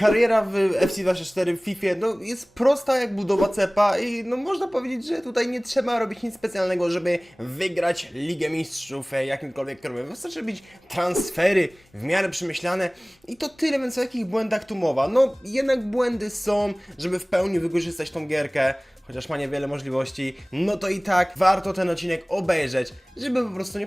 kariera w FC24 w FIFA no, jest prosta jak budowa cepa i no, można powiedzieć, że tutaj nie trzeba robić nic specjalnego, żeby wygrać Ligę Mistrzów e, jakimkolwiek kierunkiem. Wystarczy robić transfery w miarę przemyślane i to tyle, więc o jakich błędach tu mowa? No jednak błędy są, żeby w pełni wykorzystać tą gierkę chociaż ma niewiele możliwości, no to i tak warto ten odcinek obejrzeć, żeby po prostu nie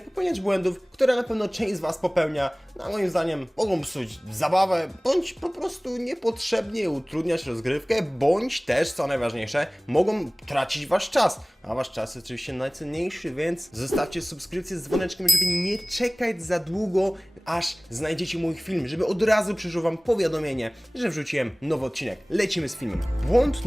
popełniać błędów, które na pewno część z Was popełnia, no a moim zdaniem mogą psuć zabawę, bądź po prostu niepotrzebnie utrudniać rozgrywkę, bądź też, co najważniejsze, mogą tracić Wasz czas. A Wasz czas jest oczywiście najcenniejszy, więc zostawcie subskrypcję z dzwoneczkiem, żeby nie czekać za długo, aż znajdziecie mój film, żeby od razu przyszło Wam powiadomienie, że wrzuciłem nowy odcinek. Lecimy z filmem. Błąd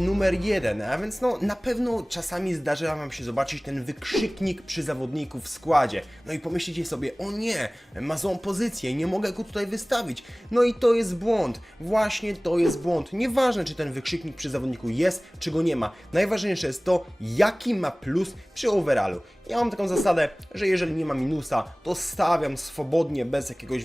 numer jeden, a więc no na pewno czasami zdarza Wam się zobaczyć ten wykrzyknik przy zawodniku w składzie. No i pomyślicie sobie, o nie, ma złą pozycję, nie mogę go tutaj wystawić. No i to jest błąd. Właśnie to jest błąd. Nieważne, czy ten wykrzyknik przy zawodniku jest, czy go nie ma. Najważniejsze jest to, jaki ma plus przy overallu. Ja mam taką zasadę, że jeżeli nie ma minusa, to stawiam swobodnie, bez jakiegoś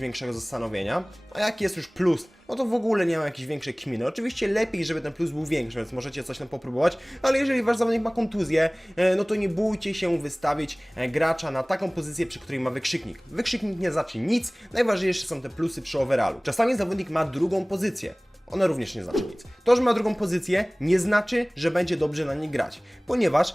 większego zastanowienia. A jaki jest już plus, no to w ogóle nie ma jakiejś większej kminy. Oczywiście lepiej, żeby ten plus był większy, więc możecie coś tam popróbować, ale jeżeli wasz zawodnik ma kontuzję, e, no to nie bójcie się wystawić e, gracza na taką pozycję, przy której ma wykrzyknik. Wykrzyknik nie znaczy nic, najważniejsze są te plusy przy overallu. Czasami zawodnik ma drugą pozycję. Ona również nie znaczy nic. To, że ma drugą pozycję, nie znaczy, że będzie dobrze na niej grać, ponieważ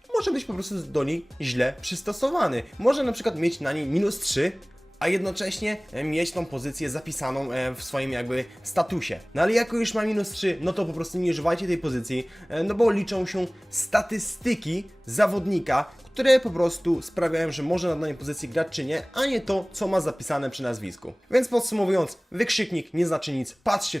może być po prostu do niej źle przystosowany. Może na przykład mieć na niej minus 3, a jednocześnie e, mieć tą pozycję zapisaną e, w swoim jakby statusie. No ale jako już ma minus 3, no to po prostu nie używajcie tej pozycji, e, no bo liczą się statystyki zawodnika, które po prostu sprawiają, że może na danej pozycji grać czy nie, a nie to, co ma zapisane przy nazwisku. Więc podsumowując, wykrzyknik nie znaczy nic, patrzcie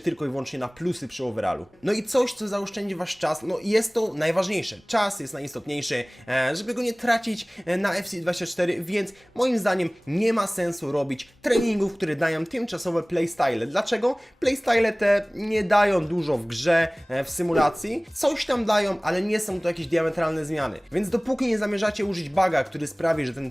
tylko i wyłącznie na plusy przy overallu. No i coś, co zaoszczędzi Wasz czas, no jest to najważniejsze. Czas jest najistotniejszy, e, żeby go nie tracić e, na FC24, więc moim zdaniem nie ma sensu robić treningów, które dają tymczasowe playstyle. Dlaczego? Playstyle te nie dają dużo w grze, e, w symulacji, coś tam dają, ale nie są to jakieś diametralne zmiany. Więc dopóki nie zamierzacie użyć buga, który sprawi, że ten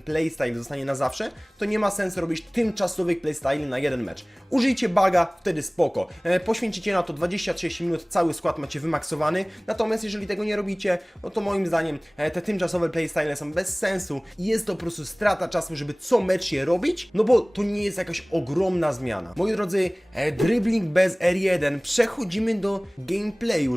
playstyle zostanie na zawsze, to nie ma sensu robić tymczasowych playstyle na jeden mecz. Użyjcie buga, wtedy spoko. E, poświęcicie na to 20-30 minut, cały skład macie wymaksowany, natomiast jeżeli tego nie robicie, no to moim zdaniem e, te tymczasowe playstyle są bez sensu i jest to po prostu strata czasu, żeby co mecz je robić, no bo to nie jest jakaś ogromna zmiana. Moi drodzy, e, dribbling bez R1, przechodzimy do gameplayu.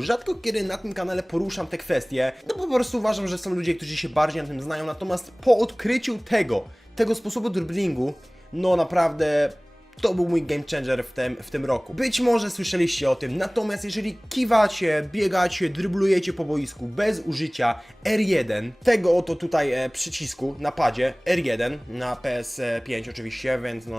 Rzadko kiedy na tym kanale poruszam te kwestie, no po prostu uważam, że są ludzie, którzy się bardziej na tym znają, natomiast po odkryciu tego, tego sposobu dribblingu, no naprawdę to był mój game changer w tym, w tym roku. Być może słyszeliście o tym, natomiast jeżeli kiwacie, biegacie, dryblujecie po boisku bez użycia R1, tego oto tutaj e, przycisku na padzie R1, na PS5 oczywiście, więc no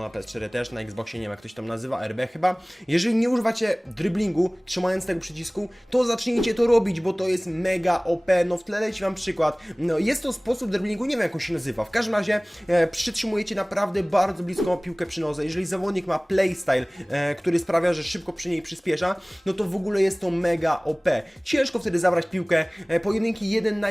na PS4 też, na Xboxie nie wiem jak ktoś tam nazywa, RB chyba. Jeżeli nie używacie driblingu trzymając tego przycisku, to zacznijcie to robić, bo to jest mega OP. No w tle leci wam przykład. No jest to sposób driblingu, nie wiem jak on się nazywa. W każdym razie e, przytrzymujecie naprawdę bardzo blisko piłkę przy nodze. Jeżeli zawodnik ma playstyle, e, który sprawia, że szybko przy niej przyspiesza, no to w ogóle jest to mega OP. Ciężko wtedy zabrać piłkę. E, pojedynki jeden na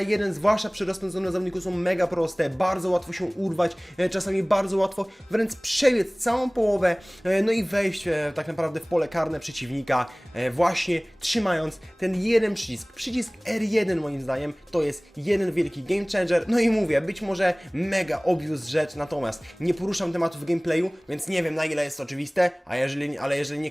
jeden, zwłaszcza przy rozpędzonym zawodniku są mega proste. Bardzo łatwo się urwać, e, czasami bardzo łatwo wręcz przebiec całą połowę, e, no i wejść e, tak naprawdę w pole karne przeciwnika, e, właśnie trzymając ten jeden przycisk. Przycisk R1 moim zdaniem to jest jeden wielki game changer. No i mówię, być może mega obvious rzecz, natomiast nie poruszam tematu w gameplayu, więc nie wiem na ile jest to oczywiste, a jeżeli, ale jeżeli nie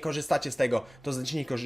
korzystacie z tego, to zacznijcie,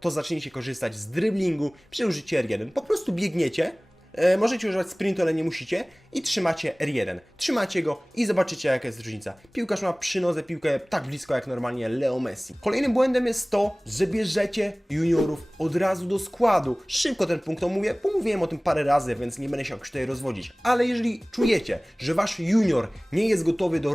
to zacznijcie korzystać z driblingu przy użyciu R1. Po prostu biegniecie, E, możecie używać sprintu, ale nie musicie. I trzymacie R1. Trzymacie go i zobaczycie, jaka jest różnica. Piłkarz ma przy piłkę tak blisko jak normalnie Leo Messi. Kolejnym błędem jest to, że bierzecie juniorów od razu do składu. Szybko ten punkt omówię, pomówiłem o tym parę razy, więc nie będę się już tutaj rozwodzić. Ale jeżeli czujecie, że wasz junior nie jest gotowy do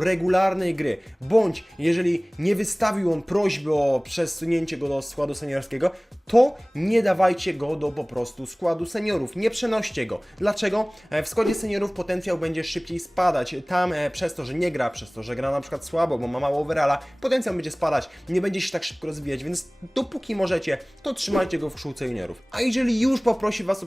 regularnej gry, bądź jeżeli nie wystawił on prośby o przesunięcie go do składu seniorskiego, to nie dawajcie go do po prostu składu seniorów. Nie przenoście go. Dlaczego? E, W składzie seniorów potencjał będzie szybciej spadać. Tam e, przez to, że nie gra, przez to, że gra na przykład słabo, bo ma mało overalla, potencjał będzie spadać, nie będzie się tak szybko rozwijać, więc dopóki możecie, to trzymajcie go w koszulce juniorów. A jeżeli już poprosi Was o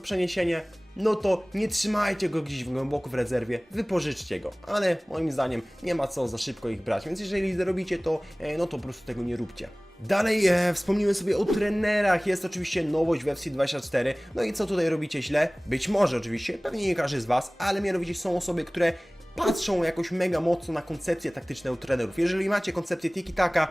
przeniesienie, no to nie trzymajcie go gdzieś głęboko w rezerwie, wypożyczcie go. Ale moim zdaniem nie ma co za szybko ich brać, więc jeżeli zrobicie to, e, no to po prostu tego nie róbcie. Dalej e, sobie o trenerach. Jest oczywiście nowość w FC24. No i co tutaj robicie źle? Być może oczywiście, pewnie nie każdy z Was, ale mianowicie są osoby, które patrzą jakoś mega mocno na koncepcje taktyczne u trenerów. Jeżeli macie koncepcję tiki-taka,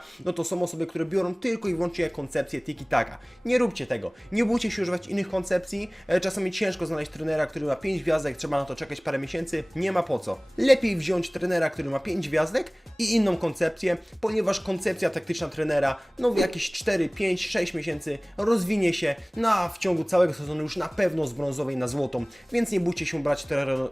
no to są osoby, które biorą tylko i wyłącznie koncepcję tiki-taka. Nie róbcie tego. Nie bójcie się używać innych koncepcji. E, Czasami ciężko znaleźć trenera, który ma 5 gwiazdek, trzeba na to czekać parę miesięcy. Nie ma po co. Lepiej wziąć trenera, który ma 5 gwiazdek i inną koncepcję, ponieważ koncepcja taktyczna trenera, no w jakieś 4, 5, 6 miesięcy rozwinie się na w ciągu całego sezonu już na pewno z brązowej na złotą, więc nie bójcie się brać tre-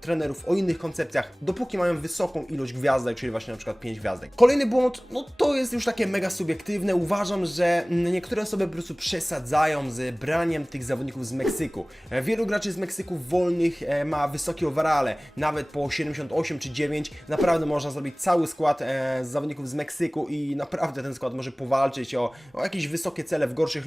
trenerów o innych koncepcjach, dopóki mają wysoką ilość gwiazdek, czyli właśnie na przykład 5 gwiazdek. Kolejny błąd, no to jest już takie mega subiektywne. Uważam, że niektóre osoby po prostu przesadzają z braniem tych zawodników z Meksyku. Wielu graczy z Meksyku wolnych e, ma wysokie overale, nawet po 78 czy 9. Naprawdę można zrobić cały skład e, z zawodników z Meksyku i naprawdę ten skład może powalczyć o, o jakieś wysokie cele w gorszych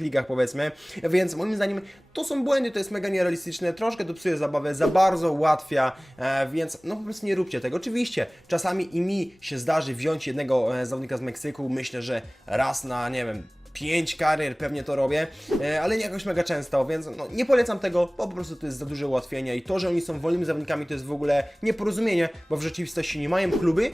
ligach powiedzmy. Więc moim zdaniem to są błędy, to jest mega nierealistyczne, troszkę to psuje zabawę, za bardzo ułatwia, e, więc no po prostu nie róbcie tego. Oczywiście czasami i mi się zdarzy wziąć jednego e, zawodnika z Meksyku, myślę, że raz na, nie wiem, 5 karier pewnie to robię, e, ale nie jakoś mega często, więc no, nie polecam tego, bo po prostu to jest za duże ułatwienie i to, że oni są wolnymi zawodnikami to jest w ogóle nieporozumienie, bo w rzeczywistości nie mają kluby,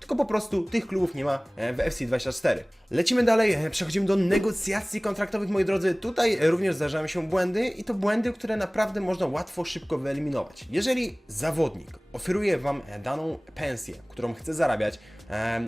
tylko po prostu tych klubów nie ma e, w FC24. Lecimy dalej, e, przechodzimy do negocjacji kontraktowych, moi drodzy. Tutaj również zdarzają się błędy i to błędy, które naprawdę można łatwo, szybko wyeliminować. Jeżeli zawodnik oferuje Wam daną pensję, którą chce zarabiać,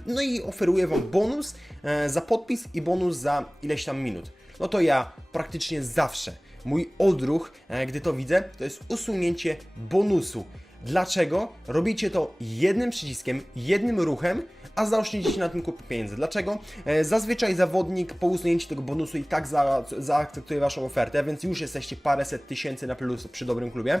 no i oferuje Wam bonus e, za podpis i bonus za ileś tam minut, no to ja praktycznie zawsze mój odruch, e, gdy to widzę, to jest usunięcie bonusu. Dlaczego? Robicie to jednym przyciskiem, jednym ruchem, a zaoszczędzicie na tym kupę pieniędzy. Dlaczego? E, Zazwyczaj zawodnik po usunięciu tego bonusu i tak za, zaakceptuje Waszą ofertę, więc już jesteście paręset tysięcy na plus przy dobrym klubie.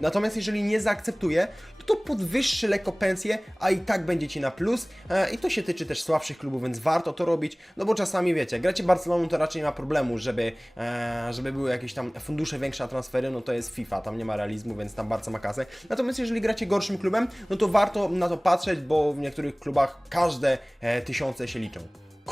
Natomiast jeżeli nie zaakceptuje, to, to podwyższy lekko pensję, a i tak będziecie na plus. E, I to się tyczy też słabszych klubów, więc warto to robić, no bo czasami wiecie, gracie Barceloną to raczej nie ma problemu, żeby, e, żeby były jakieś tam fundusze większe na transfery, no to jest FIFA, tam nie ma realizmu, więc tam bardzo ma kasę. Natomiast jeżeli gracie gorszym klubem, no to warto na to patrzeć, bo w niektórych klubach każde e, tysiące się liczą.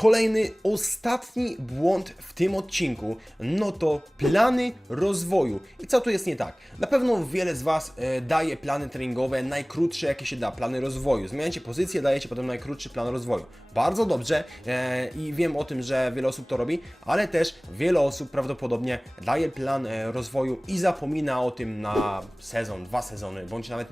Kolejny, ostatni błąd w tym odcinku, no to plany rozwoju. I co tu jest nie tak? Na pewno wiele z Was e, daje plany treningowe, najkrótsze jakie się da, plany rozwoju. Zmieniacie pozycję, dajecie potem najkrótszy plan rozwoju. Bardzo dobrze e, i wiem o tym, że wiele osób to robi, ale też wiele osób prawdopodobnie daje plan e, rozwoju i zapomina o tym na sezon, dwa sezony, bądź nawet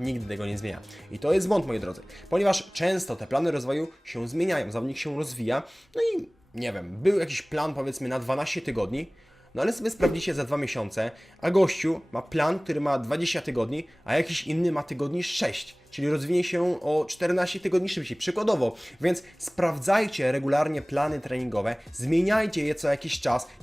nigdy tego nie zmienia. I to jest błąd, moi drodzy, ponieważ często te plany rozwoju się zmieniają, zawodnik się rozwija, no i nie wiem, był jakiś plan powiedzmy na 12 tygodni, no ale sobie sprawdzicie za dwa miesiące, a gościu ma plan, który ma 20 tygodni, a jakiś inny ma tygodni 6, czyli rozwinie się o 14 tygodni szybciej, przykładowo. Więc sprawdzajcie regularnie plany treningowe, zmieniajcie je co jakiś czas,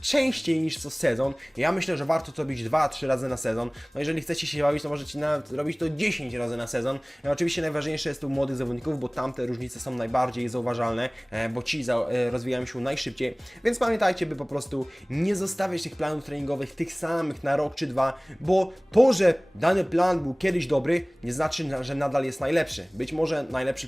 częściej niż co sezon. Ja myślę, że warto to robić 2-3 razy na sezon. No jeżeli chcecie się bawić, to możecie nawet robić to 10 razy na sezon. E, Oczywiście najważniejsze jest u młodych zawodników, bo tamte różnice są najbardziej zauważalne, e, bo ci e, rozwijają się najszybciej. Więc pamiętajcie, by po prostu nie zostawiać tych planów treningowych tych samych na rok czy dwa, bo to, że dany plan był kiedyś dobry, nie znaczy, że nadal jest najlepszy. Być może najlepszy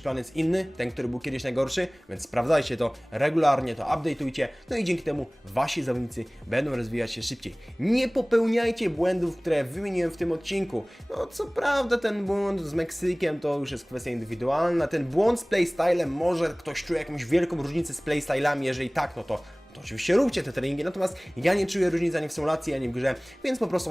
plan jest inny, ten, który był kiedyś najgorszy, więc sprawdzajcie to regularnie, to update'ujcie, no i dzięki temu wasi zawodnicy będą rozwijać się szybciej. Nie popełniajcie błędów, które wymieniłem w tym odcinku. No co prawda ten błąd z Meksykiem to już jest kwestia indywidualna, ten błąd z playstylem, może ktoś czuje jakąś wielką różnicę z playstylami, jeżeli tak, no to to oczywiście róbcie te treningi, natomiast ja nie czuję różnicy ani w symulacji, ani w grze, więc po prostu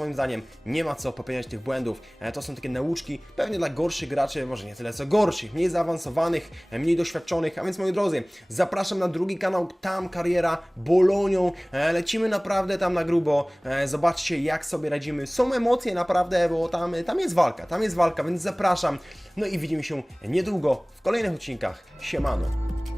moim zdaniem nie ma co popełniać tych błędów. E, To są takie nauczki, pewnie dla gorszych graczy, może nie tyle co gorszych, mniej zaawansowanych, e, mniej doświadczonych, a więc moi drodzy, zapraszam na drugi kanał, tam kariera Bolonią, E, lecimy naprawdę tam na grubo, zobaczcie jak sobie radzimy, są emocje naprawdę, bo tam, tam jest walka, tam jest walka, więc zapraszam, no i widzimy się niedługo w kolejnych odcinkach, siemano.